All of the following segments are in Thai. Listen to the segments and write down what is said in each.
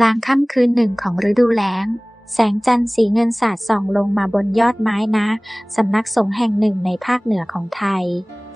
กลางค่ำคืนหนึ่งของฤดูแล้ง แสงจันทร์สีเงินสาดส่องลงมาบนยอดไม้นะสำนักสงฆ์แห่งหนึ่งในภาคเหนือของไทย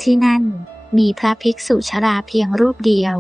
ที่นั่นมีพระภิกษุชราเพียงรูปเดียว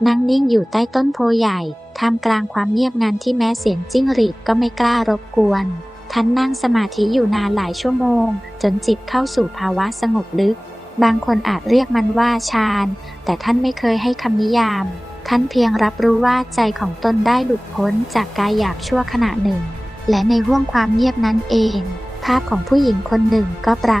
นั่งนิ่งอยู่ใต้ต้นโพใหญ่ท่ามกลางความเงียบงันที่แม้เสียงจิ้งหรีดก็ไม่กล้ารบกวน ท่านนั่งสมาธิอยู่นานหลายชั่วโมง จนจิตเข้าสู่ภาวะสงบลึก บางคนอาจเรียกมันว่าฌาน แต่ท่านไม่เคยให้คำนิยาม ท่านเพียงรับรู้ว่าใจของตนได้หลุดพ้นจากกายหยาบชั่วขณะหนึ่ง และในห้วงความเงียบนั้นเอง ภาพของผู้หญิงคนหนึ่งก็ปรา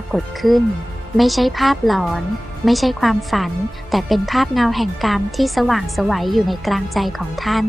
กฏขึ้น ไม่ใช่ภาพหลอน ไม่ใช่ความฝัน แต่เป็นภาพเงาแห่งกรรมที่สว่างสวัยอยู่ในกลางใจของท่าน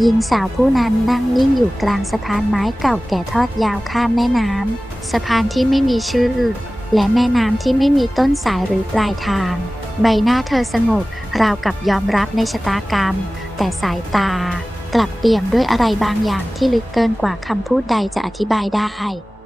หญิงสาวผู้นั้นนั่งนิ่งอยู่กลางสะพานไม้เก่าแก่ทอดยาวข้ามแม่น้ำสะพานที่ไม่มีชื่อ และแม่น้ำที่ไม่มีต้นสายหรือปลายทาง ใบหน้าเธอสงบ ราวกับยอมรับในชะตากรรม แต่สายตา กลับเปี่ยมด้วยอะไรบางอย่างที่ลึกเกินกว่าคำพูดใดจะอธิบายได้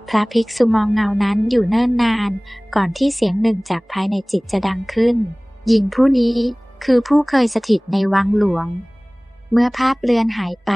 พระภิกษุมองเงานั้นอยู่เนิ่นนาน ก่อนที่เสียงหนึ่งจากภายในจิตจะดังขึ้น หญิงผู้นี้คือผู้เคยสถิตในวังหลวง เมื่อภาพเลือนหายไป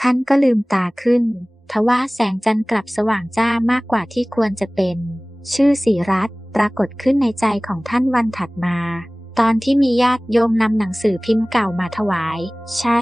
ท่านก็ลืมตาขึ้น ทว่าแสงจันทร์กลับสว่างจ้ามากกว่าที่ควรจะเป็น ชื่อสีรัตปรากฏขึ้นในใจของท่านวันถัดมา ตอนที่มีญาติโยมนำหนังสือพิมพ์เก่ามาถวาย ใช่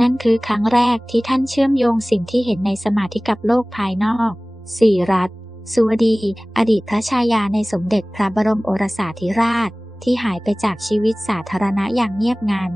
นั่นคือครั้งแรกที่ท่านเชื่อมโยงสิ่งที่เห็นในสมาธิกับโลกภายนอกสีรัตน์สุวดี อดีตพระชายาในสมเด็จพระบรมโอรสาธิราช ที่หายไปจากชีวิตสาธารณะอย่างเงียบงัน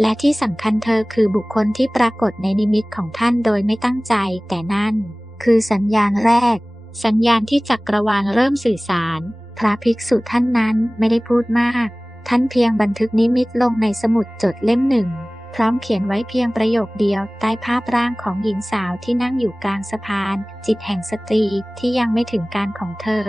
และที่สำคัญเธอคือบุคคลที่ปรากฏในนิมิตของท่านโดยไม่ตั้งใจ แต่นั่น คือสัญญาณแรก สัญญาณที่จักรวาลเริ่มสื่อสาร พระภิกษุท่านนั้นไม่ได้พูดมาก ท่านเพียงบันทึกนิมิตลงในสมุดจดเล่มหนึ่ง พร้อมเขียนไว้เพียงประโยคเดียวใต้ภาพร่างของหญิงสาวที่นั่งอยู่กลางสะพาน จิตแห่งสตรีที่ยังไม่ถึงการของเธอ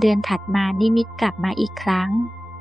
เดือนถัดมานิมิตกลับมาอีกครั้ง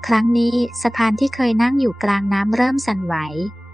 ครั้งนี้สะพานที่เคยนั่งอยู่กลางน้ำเริ่มสั่นไหว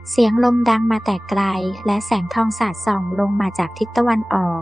เสียงลมดังมาแต่ไกล และแสงทองสาดส่องลงมาจากทิศตะวันออก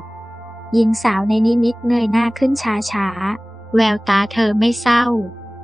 หญิงสาวในนิมิตเงยหน้าขึ้นช้าๆ แววตาเธอไม่เศร้า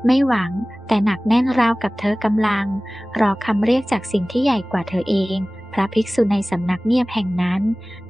ไม่หวัง แต่หนักแน่นราวกับเธอกำลัง รอคำเรียกจากสิ่งที่ใหญ่กว่าเธอเอง พระภิกษุในสำนักเงียบแห่งนั้น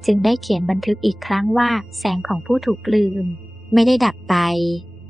จึงได้เขียนบันทึกอีกครั้งว่าแสงของผู้ถูกลืม ไม่ได้ดับไป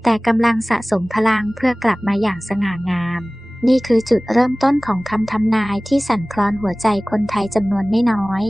แต่กำลังสะสมพลังเพื่อกลับมาอย่างสง่างาม นี่คือจุดเริ่มต้นของคำทำนายที่สั่นคลอนหัวใจคนไทยจำนวนไม่น้อย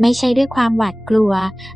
ไม่ใช่ด้วยความหวาดกลัว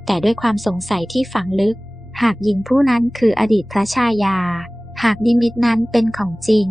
แต่ด้วยความสงสัยที่ฝังลึก หากหญิงผู้นั้นคืออดีตพระชายา หากนิมิตนั้นเป็นของจริง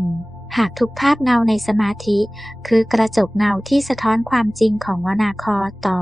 หากทุกภาพเงาในสมาธิ คือกระจกเงาที่สะท้อนความจริงของวนาคอต่อ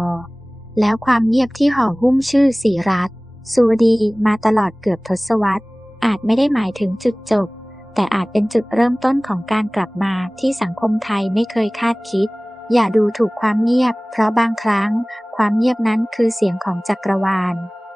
แล้วความเงียบที่ห่อหุ้มชื่อสีรัตสุวดีมาตลอดเกือบทศวรรษ อาจไม่ได้หมายถึงจุดจบ แต่อาจเป็นจุดเริ่มต้นของการกลับมาที่สังคมไทยไม่เคยคาดคิด อย่าดูถูกความเงียบ เพราะบางครั้ง ความเงียบนั้นคือเสียงของจักรวาล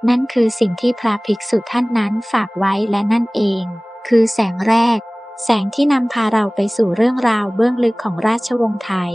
นั่นคือสิ่งที่พระภิกษุท่านนั้นฝากไว้และนั่นเอง คือแสงแรก แสงที่นำพาเราไปสู่เรื่องราวเบื้องลึกของราชวงศ์ไทย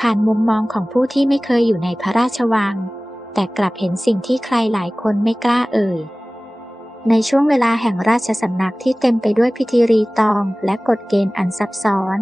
ผ่านมุมมองของผู้ที่ไม่เคยอยู่ในพระราชวัง แต่กลับเห็นสิ่งที่ใครหลายคนไม่กล้าเอ่ย ในช่วงเวลาแห่งราชสำนักที่เต็มไปด้วยพิธีรีตองและกฎเกณฑ์อันซับซ้อน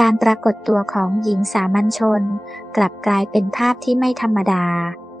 การปรากฏตัวของหญิงสามัญชน กลับกลายเป็นภาพที่ไม่ธรรมดา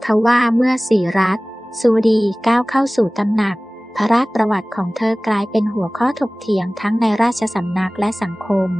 ทว่าเมื่อสีรัต สุวดีก้าวเข้าสู่ตำหนัก พระราชประวัติของเธอกลายเป็นหัวข้อถกเถียงทั้งในราชสำนักและสังคม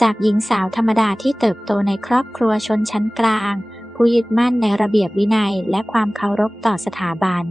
จากหญิงสาวธรรมดาที่เติบโตในครอบครัวชนชั้นกลาง ผู้ยึดมั่นในระเบียบวินัยและความเคารพต่อสถาบัน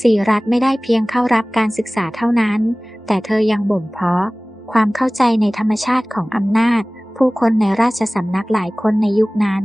สีรัตไม่ได้เพียงเข้ารับการศึกษาเท่านั้น แต่เธอยังบ่มเพาะ ความเข้าใจในธรรมชาติของอำนาจ ผู้คนในราชสำนักหลายคนในยุคนั้น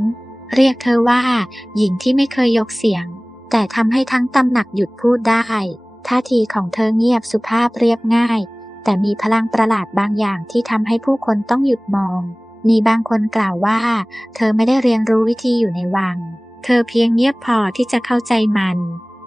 เรียกเธอว่า หญิงที่ไม่เคยยกเสียง แต่ทำให้ทั้งตำหนักหยุดพูดได้ ท่าทีของเธอเงียบสุภาพเรียบง่าย แต่มีพลังประหลาดบางอย่างที่ทำให้ผู้คนต้องหยุดมอง มีบางคนกล่าวว่า เธอไม่ได้เรียนรู้วิธีอยู่ในวัง เธอเพียงเงียบพอที่จะเข้าใจมัน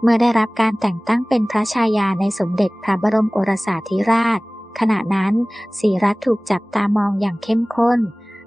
เมื่อได้รับการแต่งตั้งเป็นพระชายาในสมเด็จพระบรมโอรสาธิราช ขณะนั้นสีรัตน์ถูกจับตามองอย่างเข้มข้น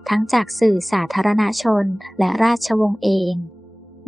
ทั้งจากสื่อสาธารณชนและราชวงศ์เอง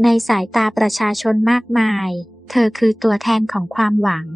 ในสายตาประชาชนมากมาย เธอคือตัวแทนของความหวัง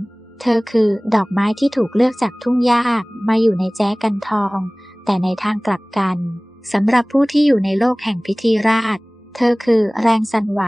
เธอคือดอกไม้ที่ถูกเลือกจากทุ่งหญ้ามาอยู่ในแจ้กันทอง แต่ในทางกลับกันสำหรับผู้ที่อยู่ในโลกแห่งพิธีราช เธอคือแรงสั่นไหว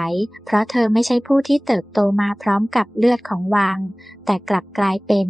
เพราะเธอไม่ใช่ผู้ที่เติบโตมาพร้อมกับเลือดของวัง แต่กลับกลายเป็น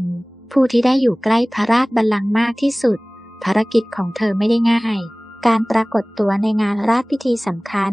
ผู้ที่ได้อยู่ใกล้พระราชบัลลังก์มากที่สุด ภารกิจของเธอไม่ได้ง่าย การปรากฏตัวในงานราชพิธีสำคัญ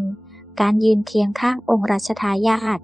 การยืนเคียงข้างองค์รัชทายาท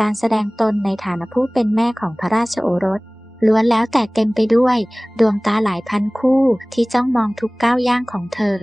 การแสดงตนในฐานะผู้เป็นแม่ของพระราชโอรส ล้วนแล้วแต่เต็มไปด้วย ดวงตาหลายพันคู่ที่จ้องมองทุกก้าวย่างของเธอ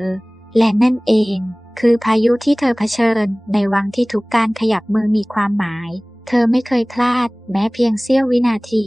และนั่นเอง คือพายุที่เธอเผชิญในวังที่ทุกการขยับมือมีความหมาย เธอไม่เคยพลาด แม้เพียงเสี้ยววินาที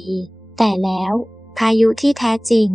แต่แล้ว พายุที่แท้จริง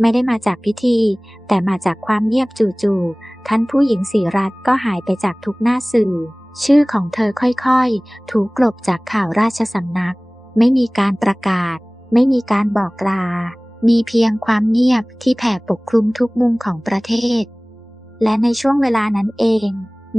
ไม่ได้มาจากพิธี แต่มาจากความเงียบจู่ๆท่านผู้หญิงสีรัตก็หายไปจากทุกหน้าสื่อ ชื่อของเธอค่อยๆ ถูกกลบจากข่าวราชสำนัก ไม่มีการประกาศ ไม่มีการบอกลา มีเพียงความเงียบที่แผ่ปกคลุมทุกมุมของประเทศ และในช่วงเวลานั้นเอง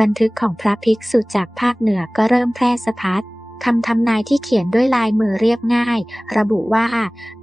บันทึกของพระภิกษุจากภาคเหนือก็เริ่มแพร่สะพัดคำทำนายที่เขียนด้วยลายมือเรียบง่าย ระบุว่า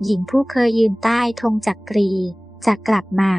หญิงผู้เคยยืนใต้ธงจักรีจะกลับมา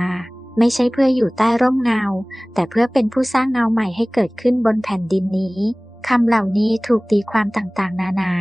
ไม่ใช่เพื่ออยู่ใต้ร่มเงา แต่เพื่อเป็นผู้สร้างเงาใหม่ให้เกิดขึ้นบนแผ่นดินนี้คำเหล่านี้ถูกตีความต่างๆ นานา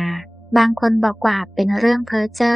บางคนบอกว่าเป็นเรื่องเพ้อเจ้อ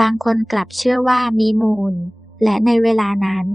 บางคนกลับเชื่อว่ามีมูล และในเวลานั้น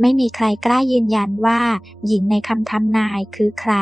ไม่มีใครกล้ายืนยันว่าหญิงในคำทำนายคือใคร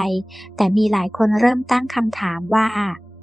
แต่มีหลายคนเริ่มตั้งคำถามว่า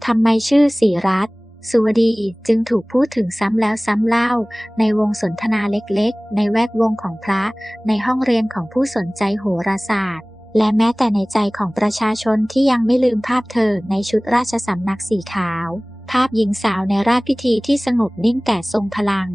ทำไมชื่อสีรัต สุวดีจึงถูกพูดถึงซ้ำแล้วซ้ำเล่า ในวงสนทนาเล็กๆ ในแวดวงของพระ ในห้องเรียนของผู้สนใจโหราศาสตร์ และแม้แต่ในใจของประชาชนที่ยังไม่ลืมภาพเธอในชุดราชสำนักสีขาว ภาพหญิงสาวในราชพิธีที่สงบนิ่งแต่ทรงพลัง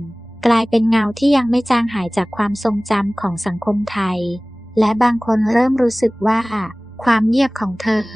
กลายเป็นเงาที่ยังไม่จางหายจากความทรงจำของสังคมไทย และบางคนเริ่มรู้สึกว่า ความเงียบของเธอ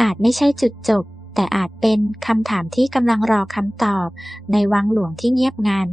อาจไม่ใช่จุดจบ แต่อาจเป็นคำถามที่กำลังรอคำตอบในวังหลวงที่เงียบงัน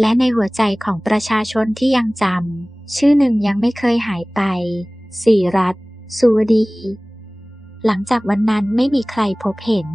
และในหัวใจของประชาชนที่ยังจำชื่อหนึ่งยังไม่เคยหายไปสีรัตสุวดี หลังจากวันนั้นไม่มีใครพบเห็น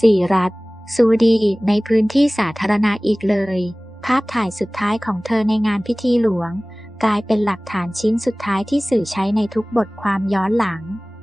สีรัตสุวดีในพื้นที่สาธารณะอีกเลย ภาพถ่ายสุดท้ายของเธอในงานพิธีหลวง กลายเป็นหลักฐานชิ้นสุดท้ายที่สื่อใช้ในทุกบทความย้อนหลัง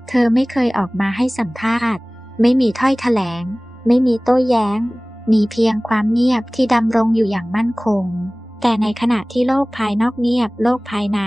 เธอไม่เคยออกมาให้สัมภาษณ์ ไม่มีถ้อยแถลง ไม่มีโต้แย้ง มีเพียงความเงียบที่ดำรงอยู่อย่างมั่นคง แต่ในขณะที่โลกภายนอกเงียบ โลกภายใน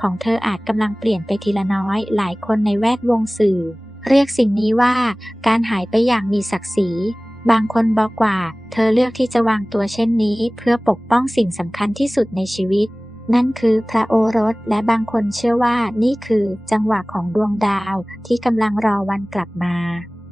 ของเธออาจกำลังเปลี่ยนไปทีละน้อย หลายคนในแวดวงสื่อ เรียกสิ่งนี้ว่าการหายไปอย่างมีศักดิ์ศรี บางคนบอกว่า เธอเลือกที่จะวางตัวเช่นนี้ เพื่อปกป้องสิ่งสำคัญที่สุดในชีวิตนั่นคือพระโอรสและบางคนเชื่อว่านี่คือจังหวะของดวงดาวที่กำลังรอวันกลับมา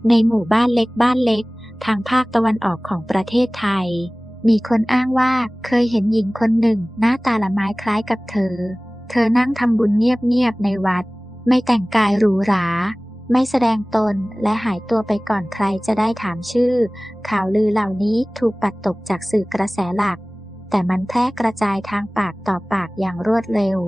ในหมู่บ้านเล็กบ้านเล็ก ทางภาคตะวันออกของประเทศไทย มีคนอ้างว่าเคยเห็นหญิงคนหนึ่งหน้าตาละไม้คล้ายกับเธอ เธอนั่งทำบุญเงียบๆในวัด ไม่แต่งกายหรูหรา ไม่แสดงตนและหายตัวไปก่อนใครจะได้ถามชื่อ ข่าวลือเหล่านี้ถูกปัดตกจากสื่อกระแสหลัก แต่มันแพร่กระจายทางปากต่อปากอย่างรวดเร็ว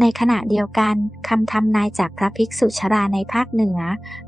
ในขณะเดียวกันคำทำนายจากพระภิกษุชราในภาคเหนือ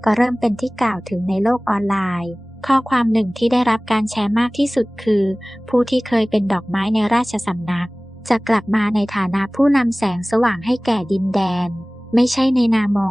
ก็เริ่มเป็นที่กล่าวถึงในโลกออนไลน์ ข้อความหนึ่งที่ได้รับการแชร์มากที่สุดคือ ผู้ที่เคยเป็นดอกไม้ในราชสำนัก จะกลับมาในฐานะผู้นำแสงสว่างให้แก่ดินแดน ไม่ใช่ในนามอ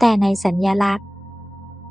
แต่ในสัญญลักษณ์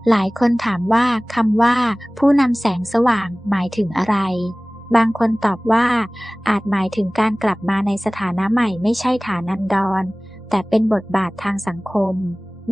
หลายคนถามว่าคำว่า ผู้นำแสงสว่างหมายถึงอะไร บางคนตอบว่า อาจหมายถึงการกลับมาในสถานะใหม่ไม่ใช่ฐานันดร แต่เป็นบทบาททางสังคม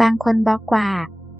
บางคนบอกว่า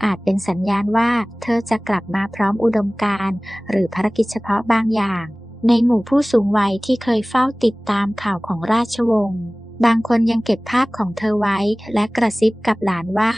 อาจเป็นสัญญาณว่าเธอจะกลับมาพร้อมอุดมการณ์ หรือภารกิจเฉพาะบางอย่าง ในหมู่ผู้สูงวัยที่เคยเฝ้าติดตามข่าวของราชวงศ์บางคนยังเก็บภาพของเธอไว้และกระซิบกับหลานว่า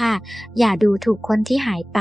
อย่าดูถูกคนที่หายไป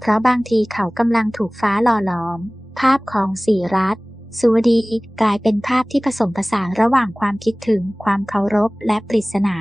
เพราะบางทีเขากำลังถูกฟ้าหล่อหลอม ภาพของสีรัต สุวดีกลายเป็นภาพที่ผสมผสานระหว่างความคิดถึง ความเคารพและปริศนา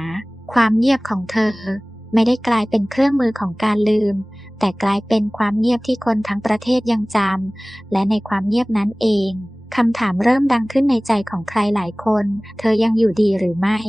ความเงียบของเธอ ไม่ได้กลายเป็นเครื่องมือของการลืม แต่กลายเป็นความเงียบที่คนทั้งประเทศยังจำและในความเงียบนั้นเองคำถามเริ่มดังขึ้นในใจของใครหลายคน เธอยังอยู่ดีหรือไม่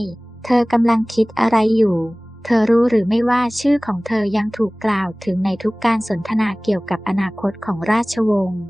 เธอกำลังคิดอะไรอยู่ เธอรู้หรือไม่ว่าชื่อของเธอยังถูกกล่าวถึงในทุกการสนทนาเกี่ยวกับอนาคตของราชวงศ์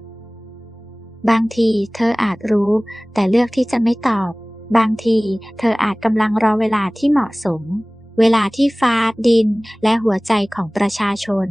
บางทีเธออาจรู้ แต่เลือกที่จะไม่ตอบ บางทีเธออาจกำลังรอเวลาที่เหมาะสม เวลาที่ฟ้าดิน และหัวใจของประชาชน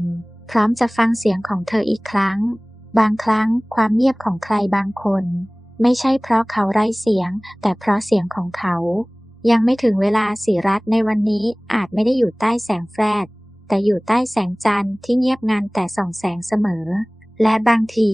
พร้อมจะฟังเสียงของเธออีกครั้ง บางครั้งความเงียบของใครบางคน ไม่ใช่เพราะเขาไร้เสียง แต่เพราะเสียงของเขา ยังไม่ถึงเวลาสีรัตในวันนี้อาจไม่ได้อยู่ใต้แสงแฟลชแต่อยู่ใต้แสงจันทร์ที่เงียบงันแต่ส่องแสงเสมอ และบางที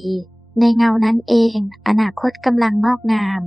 ในเงานั้นเอง อนาคตกำลังงอกงาม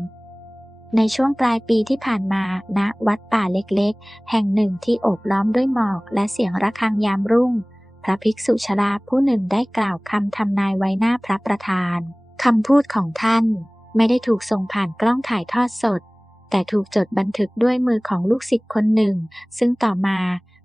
ในช่วงปลายปีที่ผ่านมาณวัดป่าเล็กๆ แห่งหนึ่งที่โอบล้อมด้วยหมอกและเสียงระฆังยามรุ่ง พระภิกษุชราผู้หนึ่งได้กล่าวคำทำนายไว้หน้าพระประธานคำพูดของท่านไม่ได้ถูกส่งผ่านกล้องถ่ายทอดสด แต่ถูกจดบันทึกด้วยมือของลูกศิษย์คนหนึ่ง ซึ่งต่อมา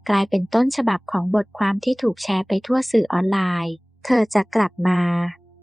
กลายเป็นต้นฉบับของบทความที่ถูกแชร์ไปทั่วสื่อออนไลน์ เธอจะกลับมา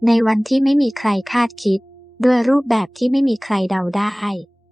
ในวันที่ไม่มีใครคาดคิด ด้วยรูปแบบที่ไม่มีใครเดาได้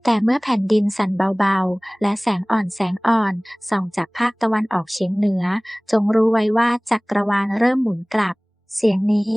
แต่เมื่อแผ่นดินสั่นเบาๆ และแสงอ่อนแสงอ่อนส่องจากภาคตะวันออกเฉียงเหนือ จงรู้ไว้ว่าจักรวาลเริ่มหมุนกลับ เสียงนี้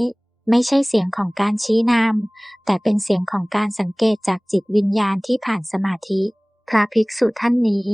ไม่ใช่เสียงของการชี้นำแต่เป็นเสียงของการสังเกตจากจิตวิญญาณที่ผ่านสมาธิ พระภิกษุท่านนี้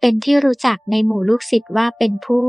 เป็นที่รู้จักในหมู่ลูกศิษย์ว่าเป็นผู้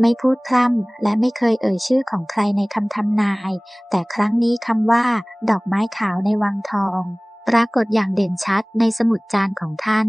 ไม่พูดพร่ำและไม่เคยเอ่ยชื่อของใครในคำทำนาย แต่ครั้งนี้คำว่า ดอกไม้ขาวในวังทอง ปรากฏอย่างเด่นชัดในสมุดจานของท่าน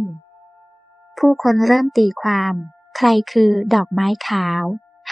ผู้คนเริ่มตีความ ใครคือดอกไม้ขาว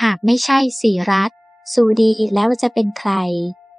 หากไม่ใช่สีรัตสูดีแล้วจะเป็นใคร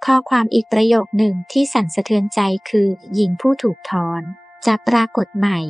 ข้อความอีกประโยคหนึ่งที่สั่นสะเทือนใจคือหญิงผู้ถูกถอน จะปรากฏใหม่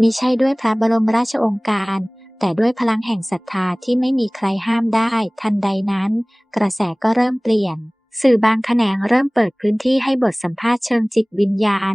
มิใช่ด้วยพระบรมราชองการ แต่ด้วยพลังแห่งศรัทธาที่ไม่มีใครห้ามได้ ทันใดนั้น กระแสก็เริ่มเปลี่ยน สื่อบางแขนงเริ่มเปิดพื้นที่ให้บทสัมภาษณ์เชิงจิตวิญญาณ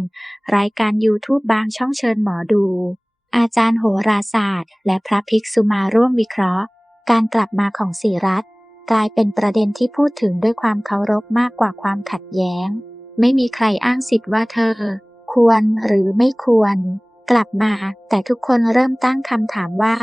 รายการ YouTube บางช่องเชิญหมอดู อาจารย์โหราศาสตร์ และพระภิกษุมาร่วมวิเคราะห์ การกลับมาของสีรัตกลายเป็นประเด็นที่พูดถึงด้วยความเคารพมากกว่าความขัดแย้ง ไม่มีใครอ้างสิทธิ์ว่าเธอ ควรหรือไม่ควร กลับมา แต่ทุกคนเริ่มตั้งคำถามว่า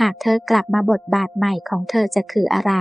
หากเธอกลับมาบทบาทใหม่ของเธอจะคืออะไร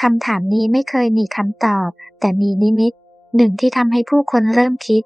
คำถามนี้ไม่เคยมีคำตอบ แต่มีนิมิตหนึ่งที่ทำให้ผู้คนเริ่มคิด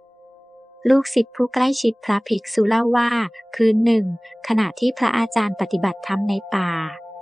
ลูกศิษย์ผู้ใกล้ชิดพระภิกษุเล่าว่า คืนหนึ่ง ขณะที่พระอาจารย์ปฏิบัติธรรมในป่า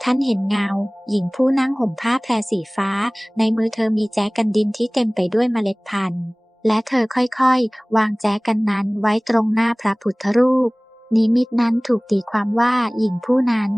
ท่านเห็นเงา หญิงผู้นั่งห่มผ้าแพรสีฟ้า ในมือเธอมีแจกันดินที่เต็มไปด้วยเมล็ดพันธุ์และเธอค่อยๆ วางแจกันนั้นไว้ตรงหน้าพระพุทธรูป นิมิตนั้นถูกตีความว่าหญิงผู้นั้น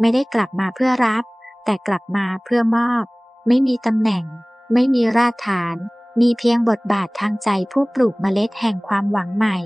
ไม่ได้กลับมาเพื่อรับ แต่กลับมาเพื่อมอบ ไม่มีตำแหน่ง ไม่มีรากฐาน มีเพียงบทบาททางใจผู้ปลูกเมล็ดแห่งความหวังใหม่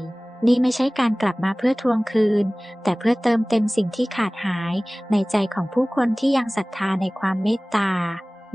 นี่ไม่ใช่การกลับมาเพื่อทวงคืน แต่เพื่อเติมเต็มสิ่งที่ขาดหาย ในใจของผู้คนที่ยังศรัทธาในความเมตตา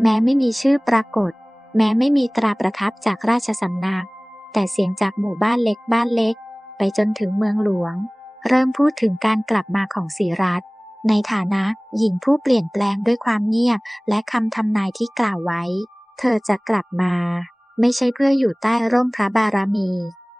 แม้ไม่มีชื่อปรากฏ แม้ไม่มีตราประทับจากราชสำนัก แต่เสียงจากหมู่บ้านเล็กบ้านเล็ก ไปจนถึงเมืองหลวง เริ่มพูดถึงการกลับมาของสีรัตในฐานะหญิงผู้เปลี่ยนแปลงด้วยความเงียบ และคำทำนายที่กล่าวไว้ เธอจะกลับมา ไม่ใช่เพื่ออยู่ใต้ร่มพระบารมี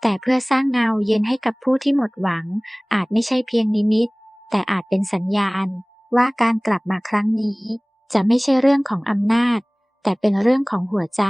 แต่เพื่อสร้างเงาเย็นให้กับผู้ที่หมดหวัง อาจไม่ใช่เพียงนิมิต แต่อาจเป็นสัญญาณ ว่าการกลับมาครั้งนี้ จะไม่ใช่เรื่องของอำนาจ แต่เป็นเรื่องของหัวใจ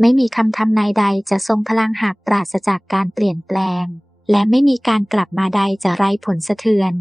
ไม่มีคำทำนายใดจะทรงพลังหากปราศจากการเปลี่ยนแปลง และไม่มีการกลับมาใดจะไร้ผลสะเทือน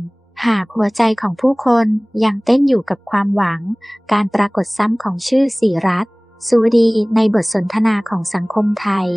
หากหัวใจของผู้คนยังเต้นอยู่กับความหวัง การปรากฏซ้ำของชื่อสีรัตสูดีในบทสนทนาของสังคมไทย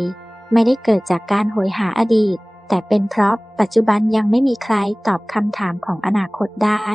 ไม่ได้เกิดจากการหวยหาอดีต แต่เป็นเพราะปัจจุบันยังไม่มีใครตอบคำถามของอนาคตได้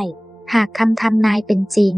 หากคำทำนายเป็นจริง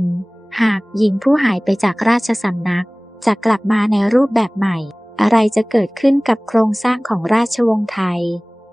หากหญิงผู้หายไปจากราชสำนัก จะกลับมาในรูปแบบใหม่ อะไรจะเกิดขึ้นกับโครงสร้างของราชวงศ์ไทย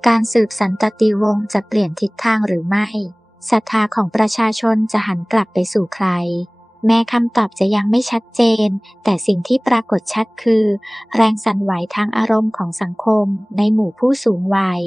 การสืบสันตติวงศ์จะเปลี่ยนทิศทางหรือไม่ศรัทธาของประชาชนจะหันกลับไปสู่ใคร แม้คำตอบจะยังไม่ชัดเจน แต่สิ่งที่ปรากฏชัดคือ แรงสั่นไหวทางอารมณ์ของสังคม ในหมู่ผู้สูงวัย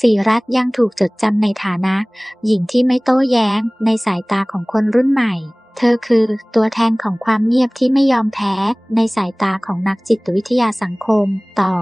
สีรัฐยังถูกจดจำในฐานะ หญิงที่ไม่โต้แย้ง ในสายตาของคนรุ่นใหม่ เธอคือตัวแทนของความเงียบที่ไม่ยอมแพ้ ในสายตาของนักจิตวิทยาสังคม ต่อ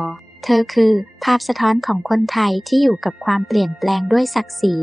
เธอคือภาพสะท้อนของคนไทยที่อยู่กับความเปลี่ยนแปลงด้วยศักดิ์ศรี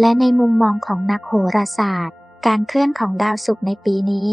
และในมุมมองของนักโหราศาสตร์ การเคลื่อนของดาวศุกร์ในปีนี้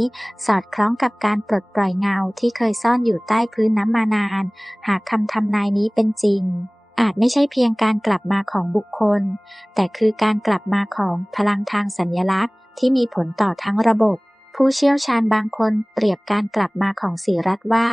สอดคล้องกับการปลดปล่อยเงาที่เคยซ่อนอยู่ใต้พื้นน้ำมานาน หากคำทำนายนี้เป็นจริง อาจไม่ใช่เพียงการกลับมาของบุคคล แต่คือการกลับมาของพลังทางสัญญลักษณ์ ที่มีผลต่อทั้งระบบ ผู้เชี่ยวชาญบางคนเปรียบการกลับมาของสีรัตว่า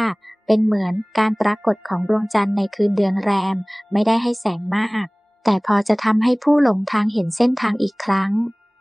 เป็นเหมือนการปรากฏของดวงจันทร์ในคืนเดือนแรม ไม่ได้ให้แสงมาก แต่พอจะทำให้ผู้หลงทางเห็นเส้นทางอีกครั้ง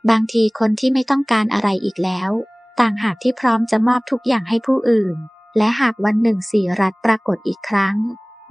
บางทีคนที่ไม่ต้องการอะไรอีกแล้ว ต่างหากที่พร้อมจะมอบทุกอย่างให้ผู้อื่น และหากวันหนึ่งสีรัตปรากฏอีกครั้ง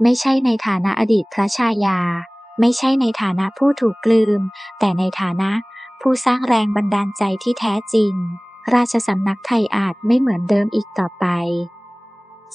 ไม่ใช่ในฐานะอดีตพระชายา ไม่ใช่ในฐานะผู้ถูกกลืม แต่ในฐานะ ผู้สร้างแรงบันดาลใจที่แท้จริง ราชสำนักไทยอาจไม่เหมือนเดิมอีกต่อไป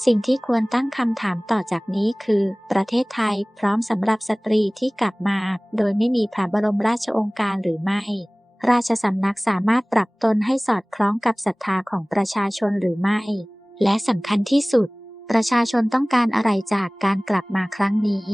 สิ่งที่ควรตั้งคำถามต่อจากนี้คือ ประเทศไทยพร้อมสำหรับสตรีที่กลับมา โดยไม่มีพระบรมราชองการหรือไม่ ราชสำนักสามารถปรับตนให้สอดคล้องกับศรัทธาของประชาชนหรือไม่ และสำคัญที่สุด ประชาชนต้องการอะไรจากการกลับมาครั้งนี้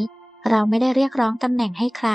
เราไม่ได้เรียกร้องตำแหน่งให้ใคร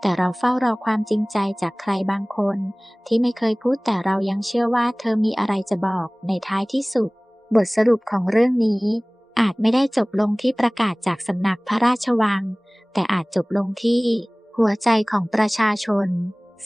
แต่เราเฝ้ารอความจริงใจจากใครบางคน ที่ไม่เคยพูดแต่เรายังเชื่อว่าเธอมีอะไรจะบอกในท้ายที่สุด บทสรุปของเรื่องนี้ อาจไม่ได้จบลงที่ประกาศจากสำนักพระราชวัง แต่อาจจบลงที่ หัวใจของประชาชน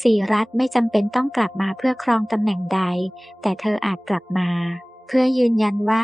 สีรัฐไม่จำเป็นต้องกลับมาเพื่อครองตำแหน่งใด แต่เธออาจกลับมา เพื่อยืนยันว่า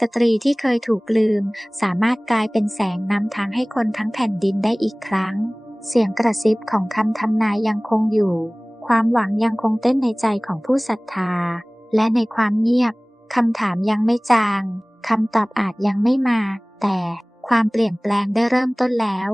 สตรีที่เคยถูกลืม สามารถกลายเป็นแสงนำทางให้คนทั้งแผ่นดินได้อีกครั้ง เสียงกระซิบของคำทำนายยังคงอยู่ ความหวังยังคงเต้นในใจของผู้ศรัทธา และในความเงียบคำถามยังไม่จางคำตอบอาจยังไม่มา แต่ความเปลี่ยนแปลงได้เริ่มต้นแล้ว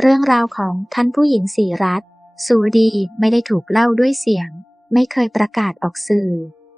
เรื่องราวของท่านผู้หญิงสีรัตสูดีไม่ได้ถูกเล่าด้วยเสียง ไม่เคยประกาศออกสื่อ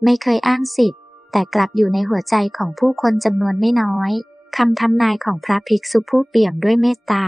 ไม่เคยอ้างสิทธิ์ แต่กลับอยู่ในหัวใจของผู้คนจำนวนไม่น้อยคำทำนายของพระภิกษุผู้เปี่ยมด้วยเมตตา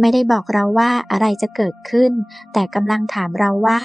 ไม่ได้บอกเราว่าอะไรจะเกิดขึ้น แต่กำลังถามเราว่า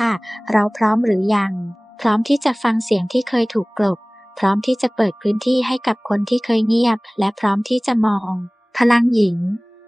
เราพร้อมหรือยัง พร้อมที่จะฟังเสียงที่เคยถูกกลบ พร้อมที่จะเปิดพื้นที่ให้กับคนที่เคยเงียบ และพร้อมที่จะมอง พลังหญิง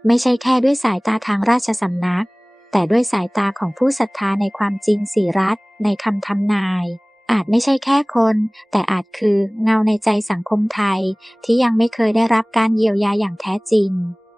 ไม่ใช่แค่ด้วยสายตาทางราชสำนัก แต่ด้วยสายตาของผู้ศรัทธาในความจริงสีรัฐในคำทำนาย อาจไม่ใช่แค่คน แต่อาจคือเงาในใจสังคมไทย ที่ยังไม่เคยได้รับการเยียวยาอย่างแท้จริง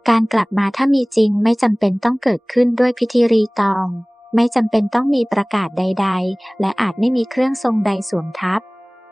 การกลับมาถ้ามีจริงไม่จำเป็นต้องเกิดขึ้นด้วยพิธีรีตอง ไม่จำเป็นต้องมีประกาศใด ๆ และอาจไม่มีเครื่องทรงใดสวมทับ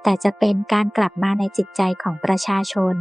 แต่จะเป็นการกลับมาในจิตใจของประชาชน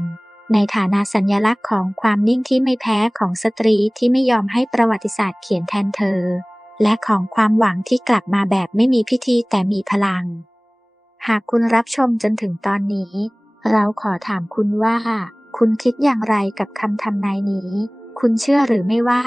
ในฐานะสัญญลักษณ์ของความนิ่งที่ไม่แพ้ของสตรีที่ไม่ยอมให้ประวัติศาสตร์เขียนแทนเธอและของความหวังที่กลับมาแบบไม่มีพิธีแต่มีพลัง หากคุณรับชมจนถึงตอนนี้ เราขอถามคุณว่า คุณคิดอย่างไรกับคำทำนายนี้ คุณเชื่อหรือไม่ว่า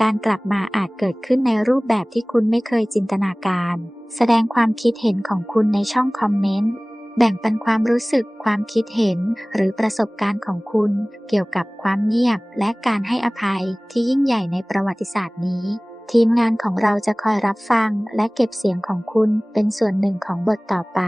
การกลับมาอาจเกิดขึ้นในรูปแบบที่คุณไม่เคยจินตนาการ แสดงความคิดเห็นของคุณในช่องคอมเมนต์แบ่งปันความรู้สึกความคิดเห็นหรือประสบการณ์ของคุณ เกี่ยวกับความเงียบและการให้อภัยที่ยิ่งใหญ่ในประวัติศาสตร์นี้ ทีมงานของเราจะคอยรับฟังและเก็บเสียงของคุณเป็นส่วนหนึ่งของบทต่อไป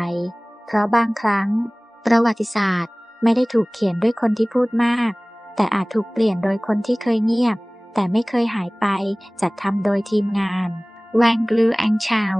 เพราะบางครั้ง ประวัติศาสตร์ไม่ได้ถูกเขียนด้วยคนที่พูดมาก แต่อาจถูกเปลี่ยนโดยคนที่เคยเงียบ แต่ไม่เคยหายไปจัดทำโดยทีมงานแวงกลูแองชาว